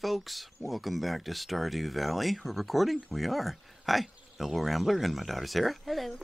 folks. Welcome back to Stardew Valley. We're recording? We are. Hi, Noble Rambler and my daughter Sarah. Hello.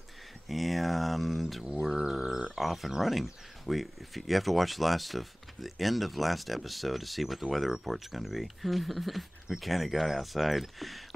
And we're off and running. We if you have to watch the last of the end of last episode to see what the weather report's going to be. we kind of got outside,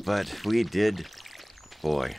but we did. Boy,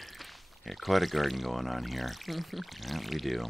yeah, quite a garden going on here. yeah, we do.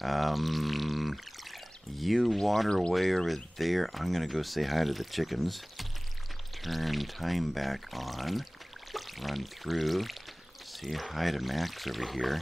Um, you water away over there. I'm gonna go say hi to the chickens. Turn time back on. Run through. Say hi to Max over here.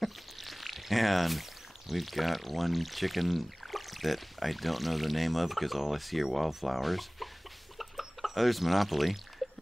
and we've got one chicken that I don't know the name of because all I see are wildflowers. Oh, there's Monopoly.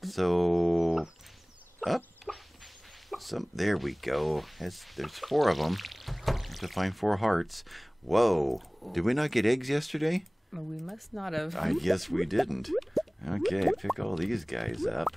So up. Some there we go. There's four of them. Have to find four hearts. Whoa! Did we not get eggs yesterday? We must not have. I guess we didn't. Okay, pick all these guys up.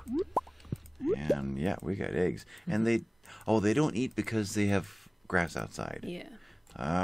And yeah, we got eggs. And they oh, they don't eat because they have grass outside. Yeah.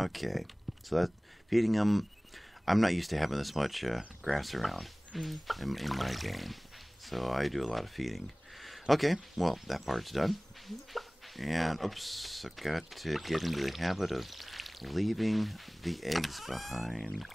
Okay. So that feeding them I'm not used to having this much uh, grass around Mm. in, in my game. So I do a lot of feeding. Okay, well, that part's done. And oops, I've got to get into the habit of leaving the eggs behind.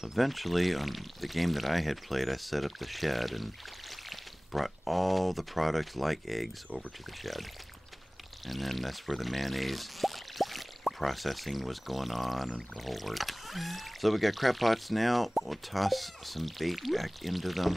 So eventually, on the game that I had played, I set up the shed and brought all the products like eggs over to the shed. And then that's where the mayonnaise processing was going on and the whole works. So we got crab pots now. We'll toss some bait back into them.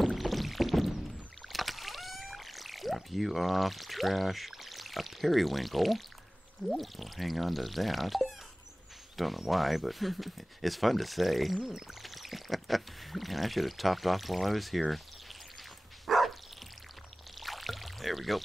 Drop you off. Trash. A periwinkle. We'll hang on to that. Don't know why, but it's fun to say. Yeah, I should have topped off while I was here. There we go.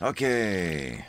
Okay.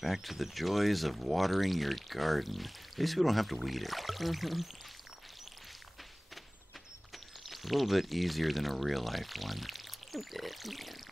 Back to the joys of watering your garden. At least we don't have to weed it. Mm-hmm. A little bit easier than a real life one. Yeah.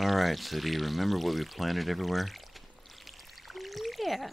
All right, so do you remember what we planted everywhere? Yeah.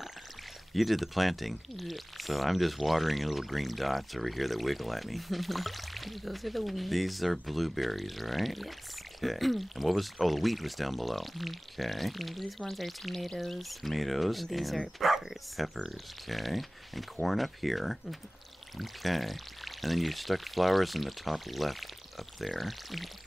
You did the planting, Yes. so I'm just watering little green dots over here that wiggle at me. Those are the weeds. These are blueberries, right? Yes. Okay. And what was? Oh, the wheat was down below. Mm-hmm. Okay. And these ones are tomatoes. Tomatoes And these and are peppers. peppers. Okay. And corn up here. Mm-hmm. Okay. And then you stuck flowers in the top left up there. Mm-hmm.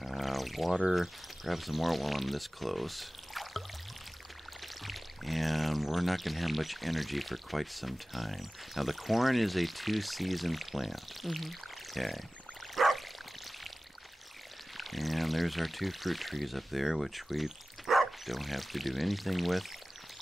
Uh, water. Grab some more while I'm this close. And we're not going to have much energy for quite some time. Now, the corn is a two season plant. Mhm. Okay. And there's our two fruit trees up there, which we don't have to do anything with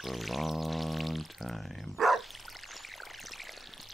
for a long time.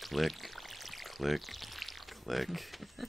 Click, click, click.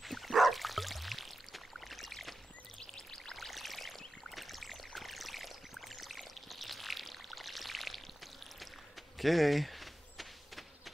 Okay.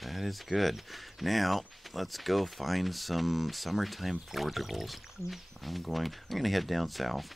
That is good. Now, let's go find some summertime forageables. I'm going I'm going to head down south.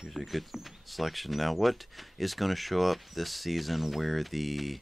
Usually a good selection. Now, what is going to show up this season where the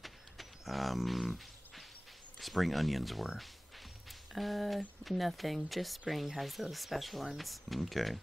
um, spring onions were? Uh, nothing. Just spring has those special ones. Okay.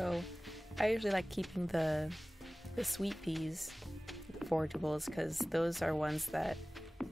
So, I usually like keeping the the sweet peas forageables because those are ones that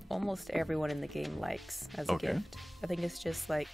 almost everyone in the game likes as a Okay. gift. I think it's just like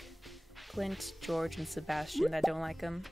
Clint, George, and Sebastian that don't like them,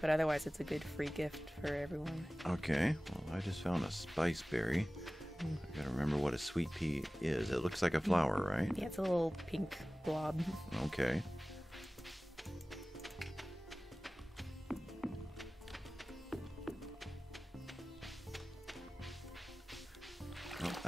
but otherwise it's a good free gift for everyone. Okay. Well, I just found a spice berry. I gotta remember what a sweet pea is. It looks like a flower, right? Yeah, it's a little pink blob. Okay.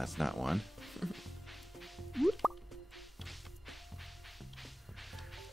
That's not one.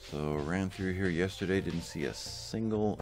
so ran through here yesterday, didn't see a single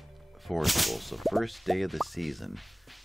forageable. So first day of the season,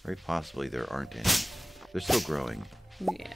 very possibly there aren't any. They're still growing. Yeah.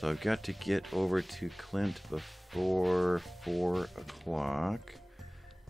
So I've got to get over to Clint before four o'clock.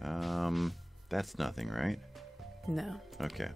Um, that's nothing, right? No. Okay.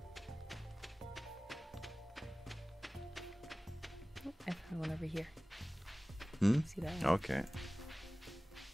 One over here. Hmm. See that one? Okay.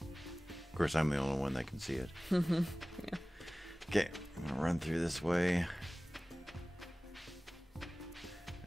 Of course, I'm the only one that can see it. Okay, I'm gonna run through this way,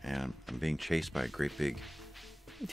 and I'm being chased by a great big,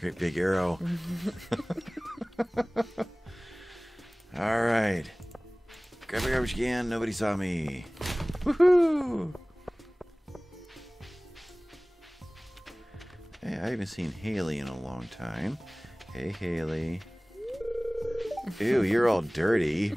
great big arrow. All right, grab a garbage can. Nobody saw me. Woohoo! Hey, I haven't seen Haley in a long time. Hey, Haley. Ew, you're all dirty.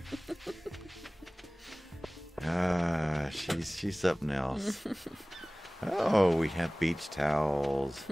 Ah, she's she's something else. Oh, we have beach towels.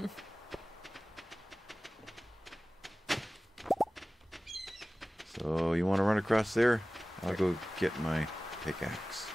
So you want to run across there? I'll go get my pickaxe.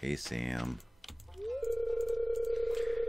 Hey Sam.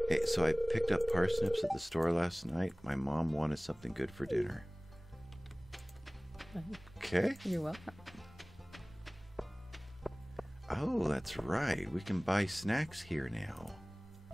Hey, so I picked up parsnips at the store last night. My mom wanted something good for dinner. Okay. You're welcome. Oh, that's right. We can buy snacks here now.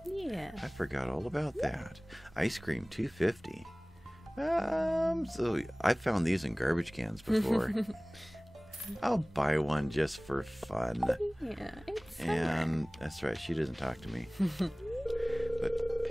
Yeah. I forgot all about that. Ice cream, two fifty. Um, so I found these in garbage cans before. I'll buy one just for fun. Yeah. And that's right, she doesn't talk to me.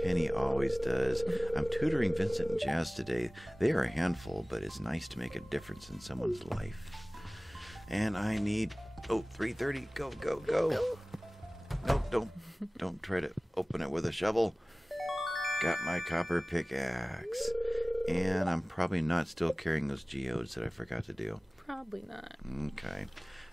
Penny always does. I'm tutoring Vincent and Jazz today. They are a handful, but it's nice to make a difference in someone's life. And I need oh 330. Go, go, go. No, don't don't try to open it with a shovel. Got my copper pickaxe. And I'm probably not still carrying those geodes that I forgot to do. Probably not. Okay.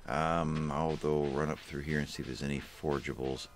Um, I'll though run up through here and see if there's any forgeables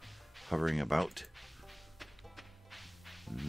hovering about.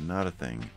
Not a thing.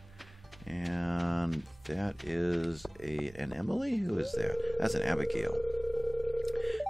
And that is a an Emily. Who is that? That's an Abigail.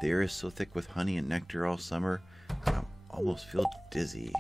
The air is so thick with honey and nectar all summer, I almost feel dizzy.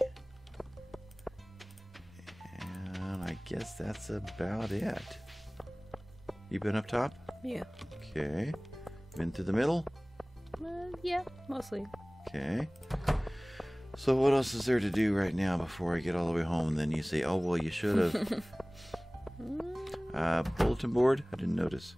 And I guess that's about it. You been up top? Yeah. Okay. Been through the middle? Uh, yeah, mostly. Okay. So what else is there to do right now before I get all the way home? And then you say, "Oh well, you should have." uh, bulletin board? I didn't notice.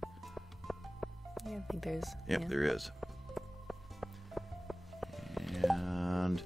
Yeah, I think there's. Yep, yeah. there is. And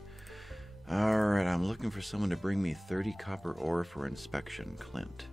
all right, I'm looking for someone to bring me 30 copper ore for inspection, Clint.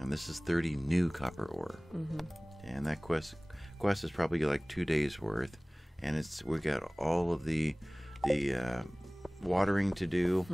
And this is 30 new copper ore. Mhm. And that quest quest is probably like two days worth. And it's we got all of the the uh, watering to do,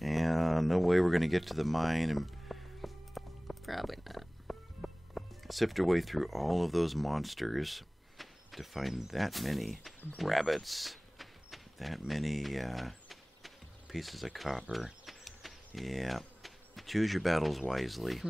and no way we're gonna get to the mine and Probably not. sift our way through all of those monsters to find that many rabbits, that many uh, pieces of copper. Yeah, choose your battles wisely.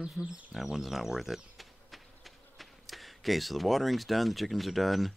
That one's not worth it. Okay, so the watering's done, the chickens are done,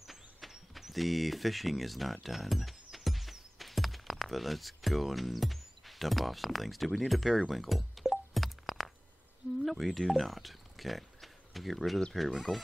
the fishing is not done. But let's go and dump off some things. Do we need a periwinkle? Nope. We do not. Okay. We'll get rid of the periwinkle.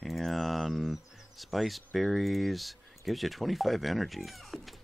And spice berries gives you 25 energy.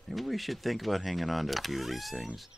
Maybe we should think about hanging on to a few of these things.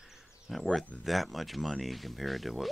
Not worth that much money compared to what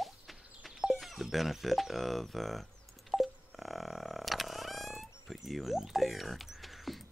the benefit of uh, uh, put you in there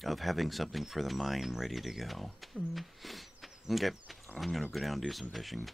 of having something for the mine ready to go. Mm-hmm. Okay, I'm gonna go down and do some fishing.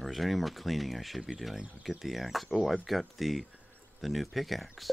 Or is there any more cleaning I should be doing? Get the axe. Oh, I've got the the new pickaxe.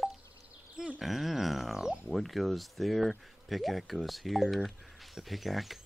Oh, wood goes there. Pickaxe goes here. The pickaxe.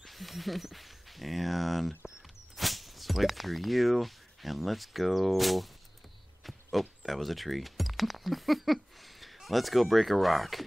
and swipe through you. And let's go. Oh, that was a tree. let's go break a rock.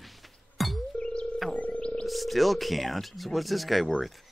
Still can't. So what's this guy worth?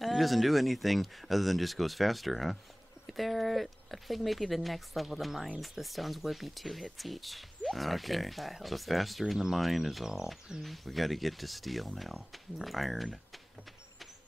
He doesn't do anything other than just goes faster, huh? There, I think maybe the next level of the mines, the stones would be two hits each. So Okay. So it. faster in the mine is all. Mm. We got to get to steel now, or Yeah. iron.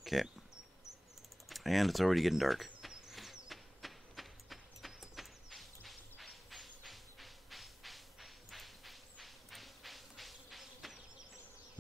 Okay. And it's already getting dark.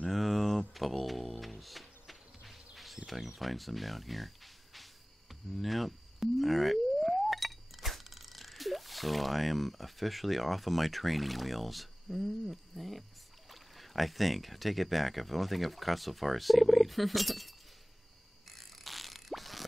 No bubbles. See if I can find some down here. Nope. All right. So I am officially off of my training wheels. Mm, nice. I think. I take it back. The only thing I've caught so far is seaweed.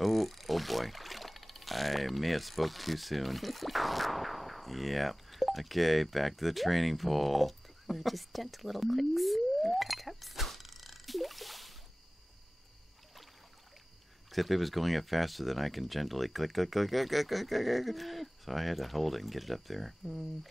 oh, oh boy. I may have spoke too soon. yeah. Okay, back to the training pole. Ooh, just gentle little clicks. Little tap taps. Except it was going up faster than I can gently click, click, click, click, click, click, click, click. So I had to hold it and get it up there. Mm.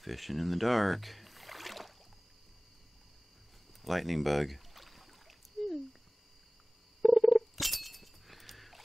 Fishing in the dark. Lightning bug.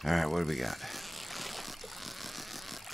All right, what do we got?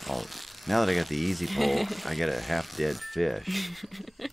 Oh, now that I got the easy pole, I got a half dead fish.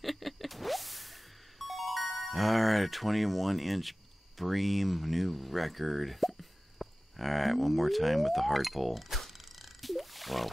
All right, a 21 inch bream, new record. All right, one more time with the hard pole. Well,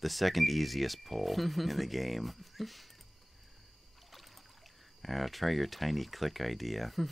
the second easiest pole in the game. I'll try your tiny click idea.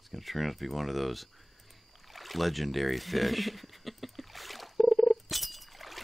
It's going to turn out to be one of those legendary fish.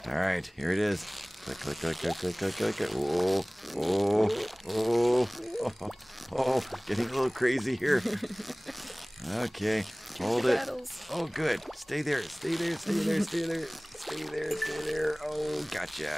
All right, here it is. Click, click, click, click, click, click, click. click. Oh, oh, oh, oh, oh, getting a little crazy here. Okay, hold it. Oh, good. Stay there. Stay there. Stay there. Stay there. Stay there. Stay there. Oh, gotcha.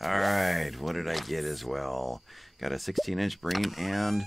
All right. What did I get as well? Got a 16 inch bream and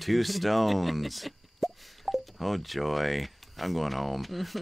two stones. Oh, joy. I'm going home.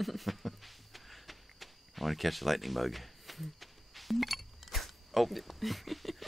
I want to catch the lightning bug. Oh,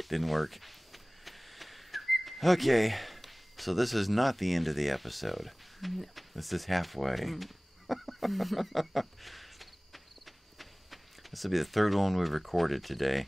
didn't work. Okay. So this is not the end of the episode. No. This is halfway. Mm. this will be the third one we've recorded today.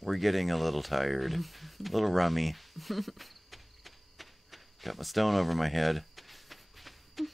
We're getting a little tired, a little rummy. Got my stone over my head. All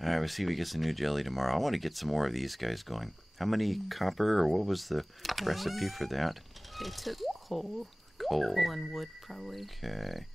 right, we'll see if we get some new jelly tomorrow. I want to get some more of these guys going. How many copper, or what was the recipe for that? They took coal, Coal. coal and wood probably. Okay.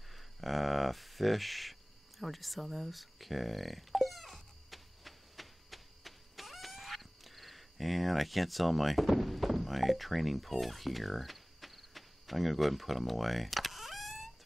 Uh, fish. I would just sell those. Okay. And I can't sell my my training pole here. I'm gonna go ahead and put them away.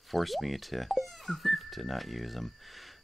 Force me to to not use them.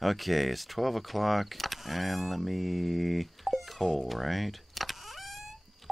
Okay, it's 12 o'clock, and let me coal, right?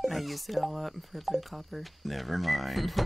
I used it all up for the copper. Never mind.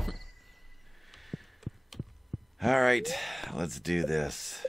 All right, let's do this.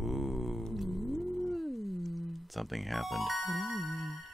Ooh. Something happened. Little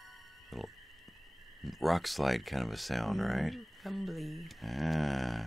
rock slide kind of a sound, right? Rumbly. Ah.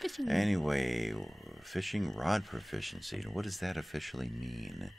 Fishing. Anyway, fishing rod proficiency. What does that officially mean?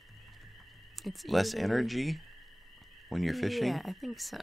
It's Less either- energy when you're fishing? Yeah, I think so.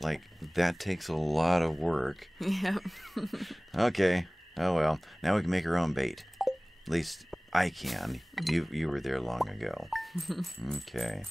Like, that takes a lot of work. Yeah. Okay. Oh well. Now we can make our own bait. At least I can. You you were there long ago. okay.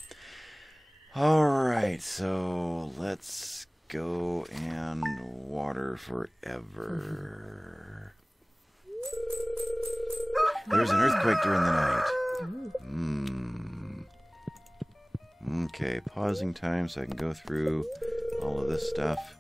All right. So let's go and water forever. There's an earthquake during the night. Hmm. Okay, pausing time so I can go through all of this stuff.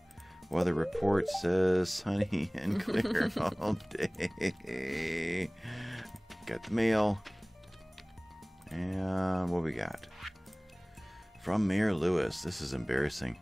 Weather report says sunny and clear all day. Got the mail. And what we got? From Mayor Lewis. This is embarrassing.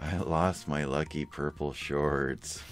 I lost my lucky purple shorts.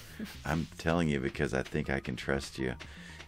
I'm telling you because I think I can trust you.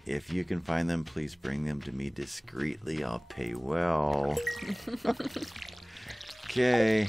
If you can find them, please bring them to me discreetly. I'll pay well. okay.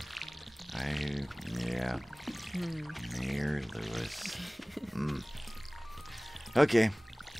I yeah. Mayor Lewis. Mm. Okay.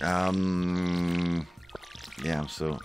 Um. Yeah, I'm so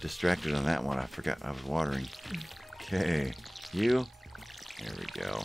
distracted on that one. I forgot I was watering. Okay. You. There we go.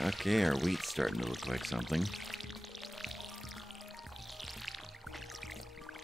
Okay, our wheat's starting to look like something.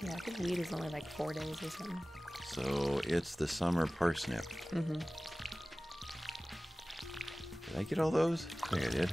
Yeah, I think wheat is only like four days or something. So it's the summer parsnip. Mm-hmm. Did I get all those? I think I did.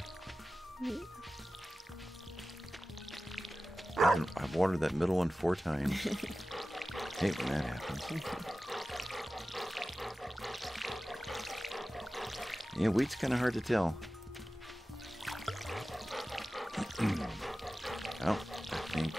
I've I've watered that middle one four times. Hate when that happens. Yeah, wheat's kind of hard to tell.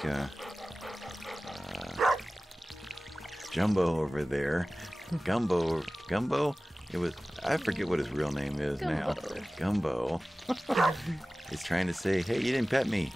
Think uh, uh, Jumbo over there, Gumbo, Gumbo. It was I forget what his real name is now. Gumbo. is trying to say, "Hey, you didn't pet me."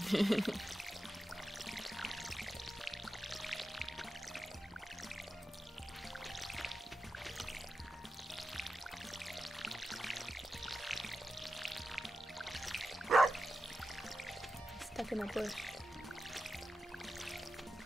Stuck in a bush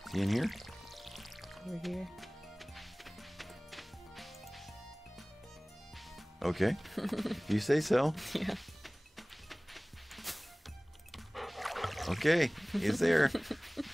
Is he in here? over here. Okay. You say so. Yeah. Okay, he's there.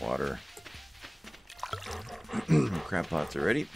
Water. Crab pots are ready.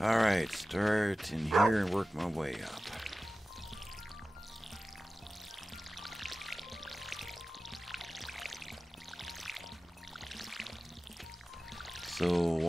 All right, start in here and work my way up.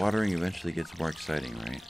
Watering eventually gets more exciting, right?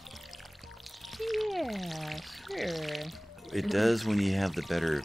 Yeah, sure. It does when you have the better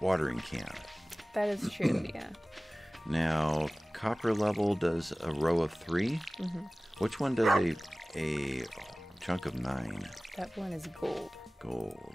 watering can. That is true, yeah. Now, copper level does a row of 3 hmm Which one does a a chunk of nine? That one is gold. Gold.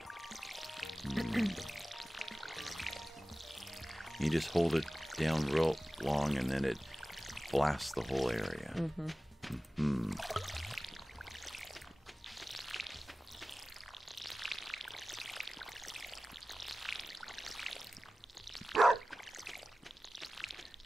Hmm. you just hold it down real long, and then it blasts the whole area. Hmm Hmm.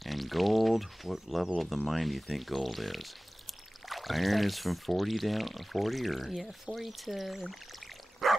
And gold, what level of the mine do you think gold is? Iron is from 40 down, 40 or? Yeah, 40 to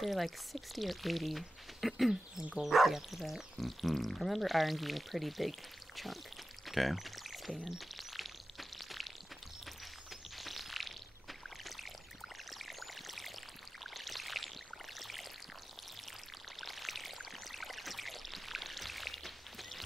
they're like 60 or 80. and gold would be after that. hmm I remember iron being a pretty big chunk Okay. span.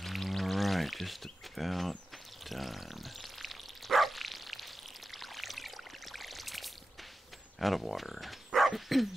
All right, just about done. Out of water.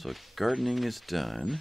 So gardening is done.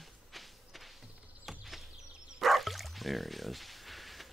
There he is.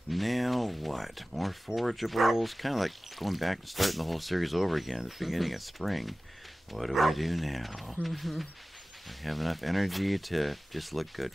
Now what? More forageables? Kind of like going back and starting the whole series over again at the beginning of spring. What do we do now? We have enough energy to just look good.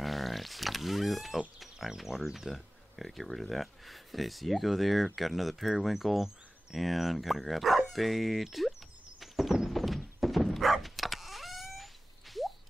Alright, so you. Oh, I watered the. Gotta get rid of that. Okay, so you go there. Got another periwinkle. And gotta grab the bait.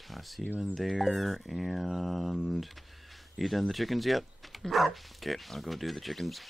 Toss you in there. And. You done the chickens yet? Okay, I'll go do the chickens.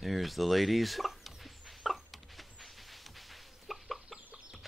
There's the ladies.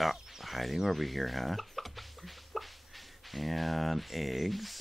Ah, hiding over here, huh? And eggs.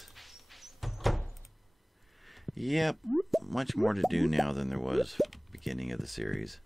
Yep, much more to do now than there was beginning of the series.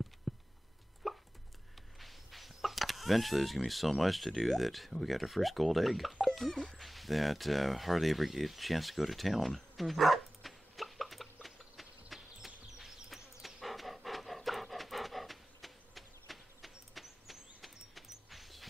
Eventually, there's gonna be so much to do that we got our first gold egg. That uh, hardly ever get a chance to go to town. hmm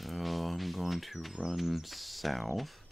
So I'm going to run south.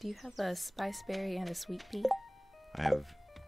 Do you have a spice berry and a sweet pea? I have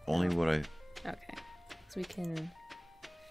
only what I. Okay. So we can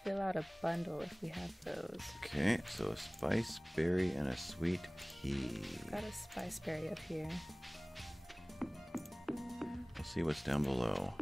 fill out a bundle if we have those. Okay, so a spice berry and a sweet pea. Got a spice berry up here. We'll see what's down below.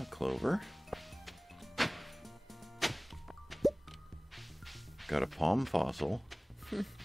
A clover. Got a palm fossil.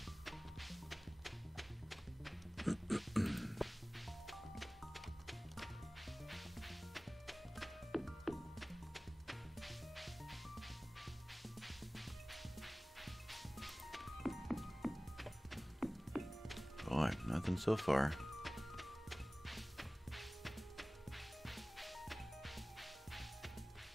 so far.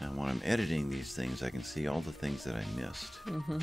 And when I'm editing these things, I can see all the things that I missed. Mm-hmm.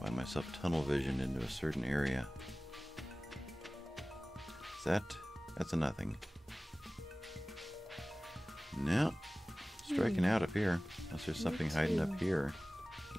Find myself tunnel vision into a certain area. Is that? That's a nothing. No. Out up here. Unless there's something hiding up here.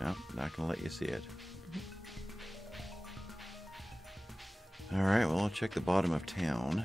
No, not gonna let you see it. Alright, well I'll check the bottom of town.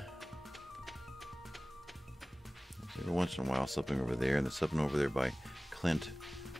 Every once in a while something over there, and there's something over there by Clint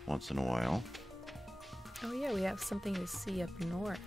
once in a while. Oh yeah, we have something to see up north.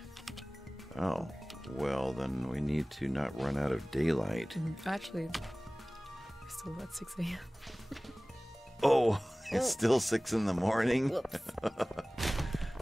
Oh, well, then we need to not run out of daylight. Mm-hmm. Actually, we're still at 6 a.m. Oh, it's still six in the morning.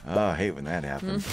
Oh, I hate when that happens.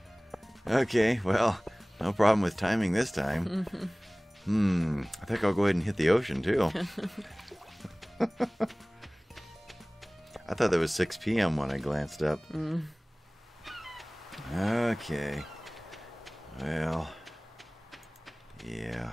okay, well, no problem with timing this time. Hmm, I think I'll go ahead and hit the ocean too. I thought that was 6 p.m. when I glanced up. Okay. Well, yeah.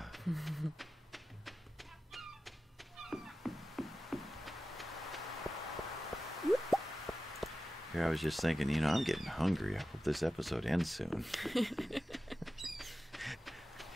Here I was just thinking, you know, I'm getting hungry. I hope this episode ends soon.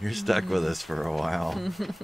You're stuck with us for a while.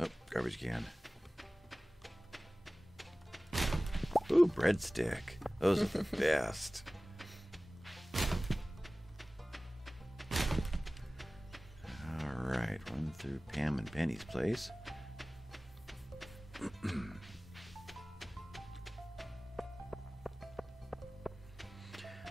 oh, garbage can. Ooh, breadstick. Those are the best. Through Pam and Penny's place.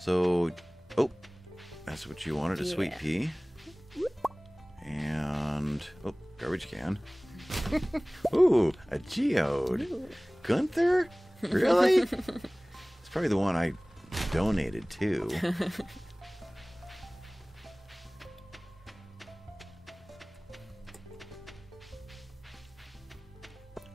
so, oh, that's what you wanted, a sweet pea. And, oh, garbage can. Ooh, a geode. Ooh. Gunther? Really? it's probably the one I donated to.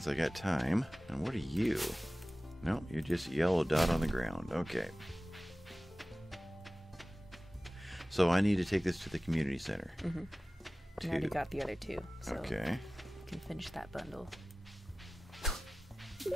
Since I got time. And what are you? No, you're just a yellow dot on the ground. Okay. So I need to take this to the community center. We already To- got the other two, so Okay. we can finish that bundle.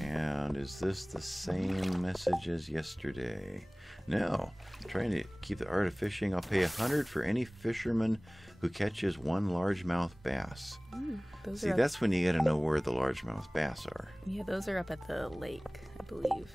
And is this the same message as yesterday? No. Trying to keep the art of fishing. I'll pay a hundred for any fisherman who catches one largemouth bass. Mm, those See, up, that's when you got to know where the largemouth bass are. yeah, those are up at the lake, I believe.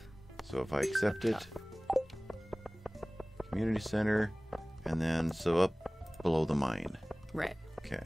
So if I accept it, community center, and then so up below the mine. Right. Okay.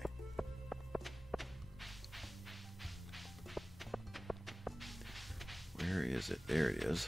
Where is it? There it is.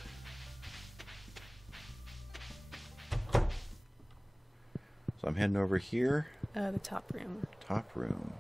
So I'm heading over here, Uh, the top room. top room.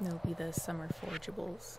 That'll be the summer forageables.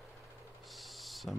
Summer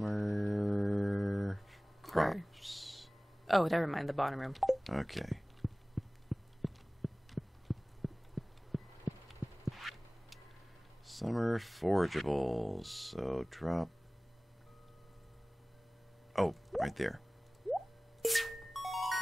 crops. Oh, never mind. The bottom room. Okay. Summer forageables. So drop. Oh, right there.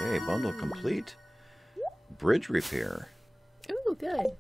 Okay, bundle complete. Bridge repair. Ooh, good.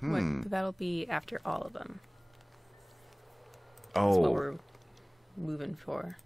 Hmm. What, that'll be after all of them. That's what Oh, we're moving for.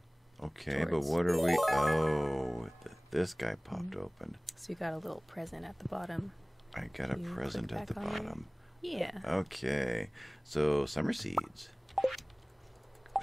okay, but what are we? Oh, th- this guy popped Mm-hmm. open. So you got a little present at the bottom. I got a present at the back on there. bottom. Yeah. Okay. So summer seeds.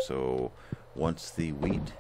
So once the wheat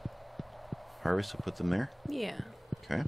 harvest, we'll put them there. Yeah. Okay.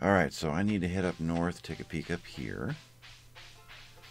All right. So I need to head up north, take a peek up here.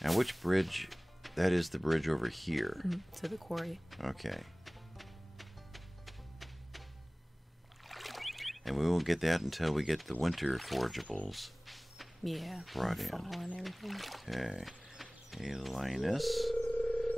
Now, which bridge? That is the bridge over here. Mhm, To the quarry. Okay. And we won't get that until we get the winter forageables. Yeah. Brought in. And everything. Okay. Hey, Linus.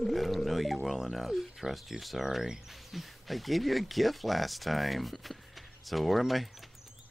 I don't know you well enough. Trust you, sorry. I gave you a gift last time. So where am I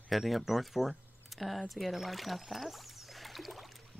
heading up north for? Uh, to get a large largemouth bass.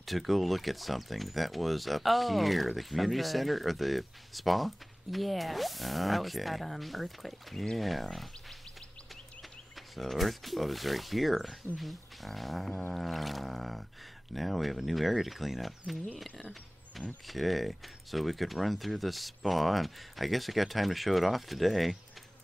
To go look at something. That was up Oh, here. The community the- center or the spa? Yeah. That was Okay. that um earthquake. Yeah. So Earth oh, it's right here. Mhm. Ah. Now we have a new area to clean up. Yeah. Okay. So we could run through the spa and I guess I got time to show it off today.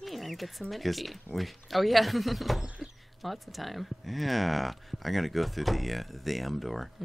Yeah, and get some energy. we Oh yeah. Lots of time. Yeah, I'm gonna go through the uh, the M door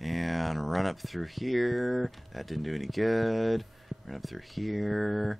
and run up through here. That didn't do any good. Run up through here.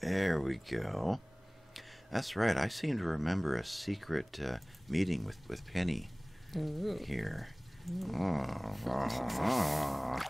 There we go. That's right. I seem to remember a secret uh, meeting with with Penny Ooh. here. Oh.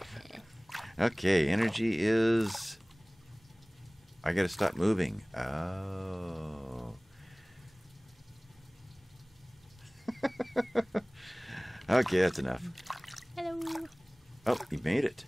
Okay, energy is. I gotta stop moving. Oh. okay, that's enough. Hello. Oh, you made it.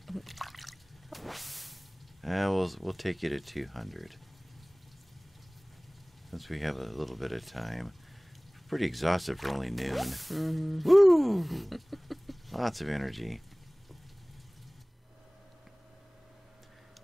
Uh, we'll we'll take you to two hundred. Since we have a little bit of time. Pretty exhausted for only noon. Mhm. Woo! Lots of energy.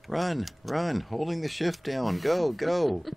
Run, run, holding the shift down. Go, go.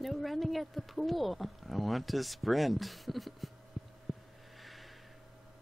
No running at the pool. I want to sprint.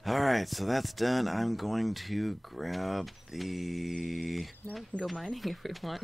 All right, so that's done. I'm going to grab the. Now we can go mining if we want.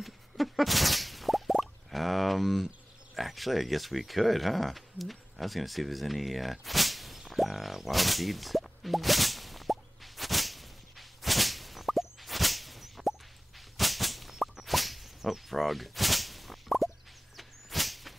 Um, actually, I guess we could, huh? Mhm. I was going to see if there's any uh, uh, wild seeds. Mm. Oh, frog.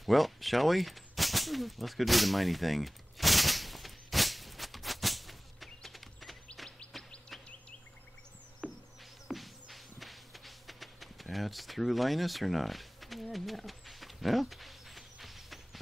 Well, shall we? Let's go do the mining thing. That's through Linus or not? Yeah, no.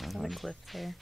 On Um, the cliff there.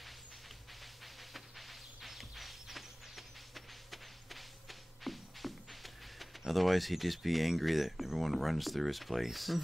Otherwise, he'd just be angry that everyone runs through his place.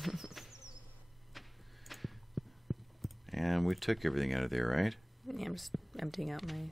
and we took everything out of there, right? Yeah, I'm just emptying out my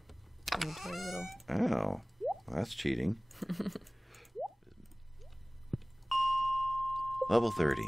inventory a little. Oh, well, that's cheating. Level 30.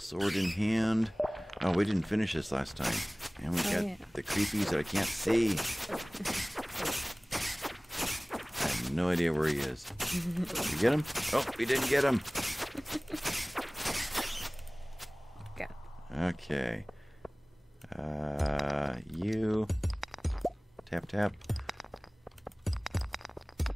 Sword in hand. Oh, we didn't finish this last time. And we Oh, got yeah. the creepies that I can't see. Have no idea where he is. Did you get him? Oh, we didn't get him. Got Okay. Uh, you. Tap, tap.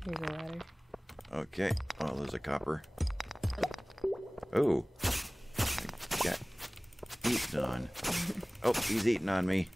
here's a ladder. Okay. Oh, there's a copper. Oh. I got eaten on. Oh, he's eating on me.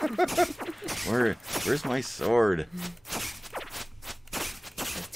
Where? Where's my sword?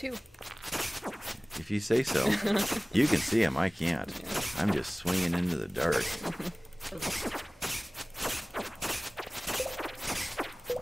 Two. If you say so. You can see him. I can't. I'm just swinging into the dark.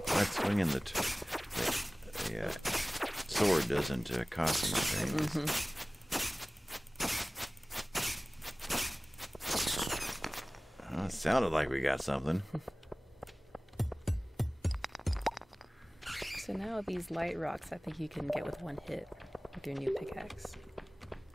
Not swinging the, t- the, the uh, sword doesn't uh, cost much anyways. Oh, it sounded like we got something. So now these light rocks, I think you can get with one hit with your new pickaxe.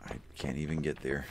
I can't even get there.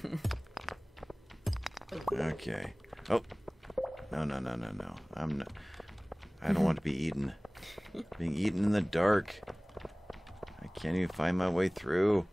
Okay. Oh. No, no, no, no, no. I'm not. I don't want to be eaten. Being eaten in the dark. I can't even find my way through.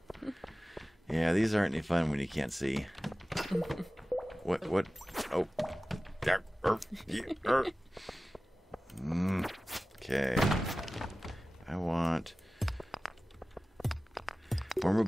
Yeah, these aren't any fun when you can't see. What? What? Oh.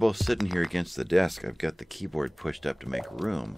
Both sitting here against the desk, I've got the keyboard pushed up to make room.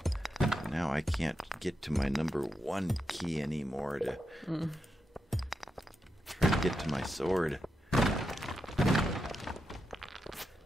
Now I can't get to my number one key anymore to try to get to my sword.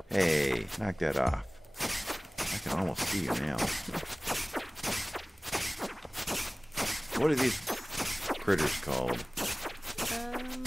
Hey, knock that off. I can almost see you now. What are these critters called? Um,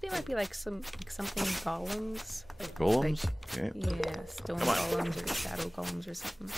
they might be like some like something golems. Golems? Okay. Yeah, stone Come on. golems or shadow golems or something.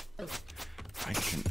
I can.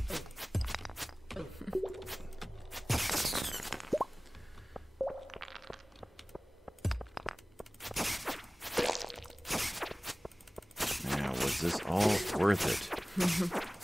Now, was this all worth it?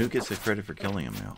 who gets the credit for killing him now?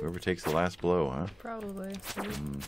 Whoever takes the last blow, huh? Probably. Hmm.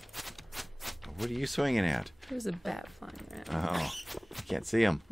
What are you swinging at? There's a bat flying around. Oh, I can't see him.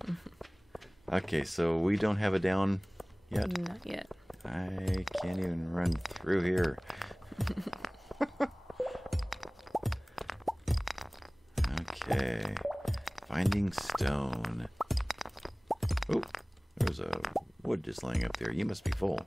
Okay, so we don't have a down yet. Not yet. I can't even run through here. okay, finding stone. Oh, there's a just laying up there. You must be full.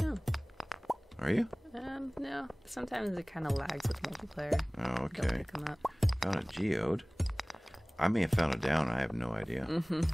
Oh, Are you? um, no. Sometimes it kind of lags with multiplayer. Oh, Don't okay. pick 'em up. Found a geode. I may have found a down. I have no idea. Mm-hmm. And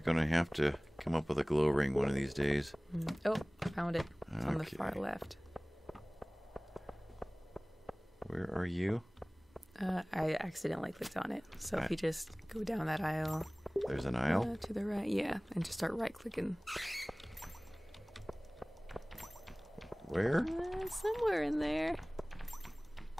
are going to have to come up with a glow ring one of these days. mm. Oh, I found it. It's on the far left. Where are you? Uh, I accidentally clicked on it. So I- if you just go down that aisle There's an uh, aisle. to the right, yeah, and just start right clicking. Where? Uh, somewhere in there.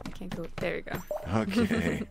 I can't go. There you go. Okay.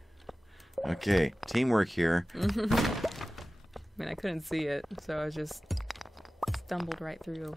okay. Teamwork here. I mean, I couldn't see it, so I just stumbled right through.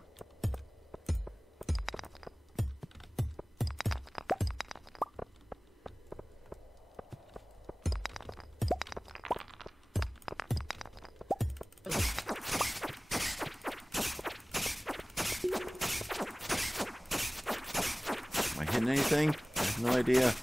Am I hitting anything? I have no idea.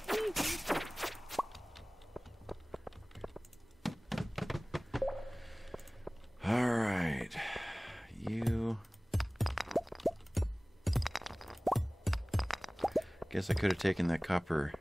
I could have taken that copper.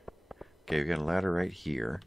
Okay, we got a ladder right here.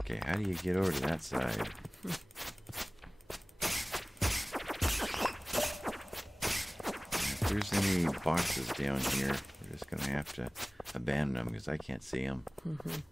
Okay, how do you get over to that side? If there's any boxes down here, we're just gonna have to abandon them because I can't see them. I can't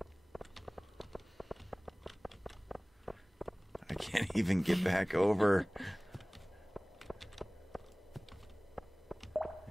even get back over.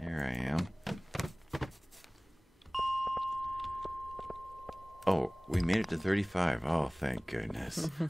There I am. Oh, we made it to 35. Oh, thank goodness.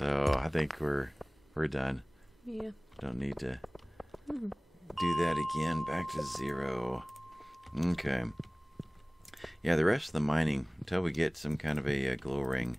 so I think we're we're done. Yeah. Don't need to do that again. Back to zero. Okay. Yeah, the rest of the mining until we get some kind of a, uh glow ring.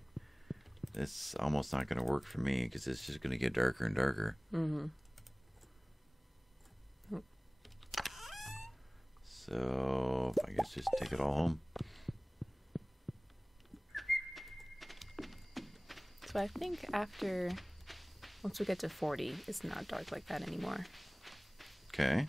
It's almost not going to work for me because it's just going to get darker and darker. Mm-hmm. So I guess just take it all home. So I think after, once we get to 40, it's not dark like that anymore. Okay.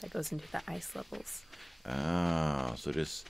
That goes into the ice levels. Ah, so just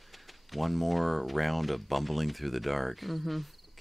one more round of bumbling through the dark. Mm-hmm.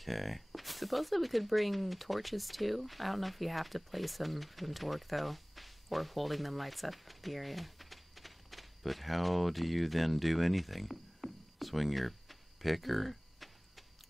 Okay. Supposedly we could bring torches too. I don't know if you have to place them for them to work though, or holding them lights up the area. But how do you then do anything? Swing your pick or.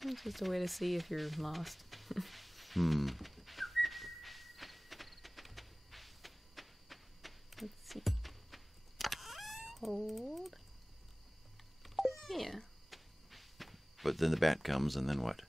It's just a way to see if you're lost. Hmm. Let's see. Hold. Yeah. But then the bat comes, and then what?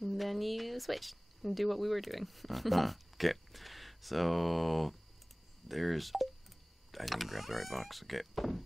And then you switch and do what we were doing. Uh-huh. okay. So there's. I didn't grab the right box. Okay.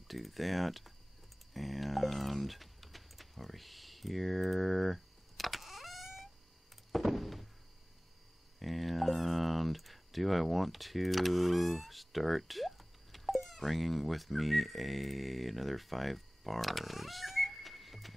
Do that. And over here. And do I want to start bringing with me a another five bars?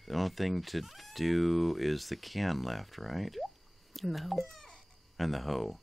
The only thing to do is the can left, right? In the hole. And the hoe.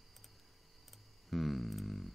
Hmm.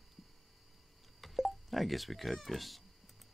I guess we could just.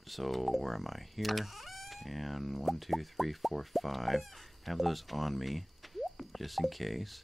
So, where am I? Here. And one, two, three, four, five. Have those on me, just in case.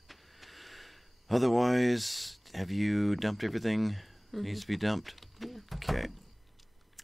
Otherwise, have you dumped everything needs to be dumped? Yeah. Okay.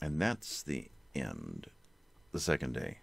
And that's the end. The second day.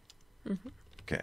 Okay.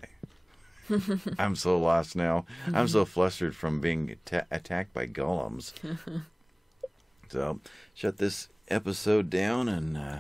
I'm so lost now. I'm so flustered from being atta- attacked by golems. so, shut this episode down and uh,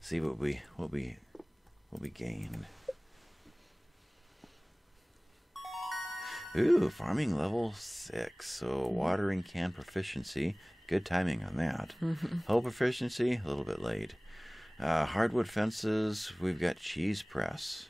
see what we what we what we gain. Ooh, farming level six. So watering can proficiency. Good timing on that. Hoe proficiency, a little bit late. Uh, hardwood fences, we've got cheese press.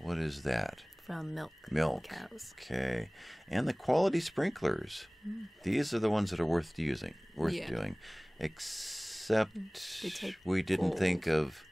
What is that? From milk. Milk. Cows. Okay. And the quality sprinklers. These are the ones that are worth using, worth Yeah. doing. Except we didn't gold. think of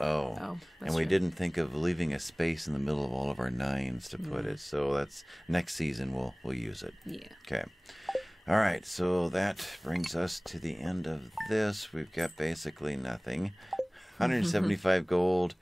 Oh. Oh, and we true. didn't think of leaving a space in the middle of all of our nines to put mm. it. So that's next season we'll we'll use it. Yeah. Okay. All right, so that brings us to the end of this. We've got basically nothing. 175 gold,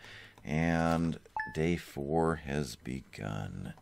and day four has begun.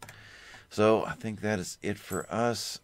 So I think that is it for us.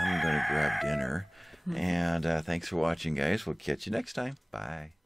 I'm going to grab dinner. And uh, thanks for watching, guys. We'll catch you next time. Bye.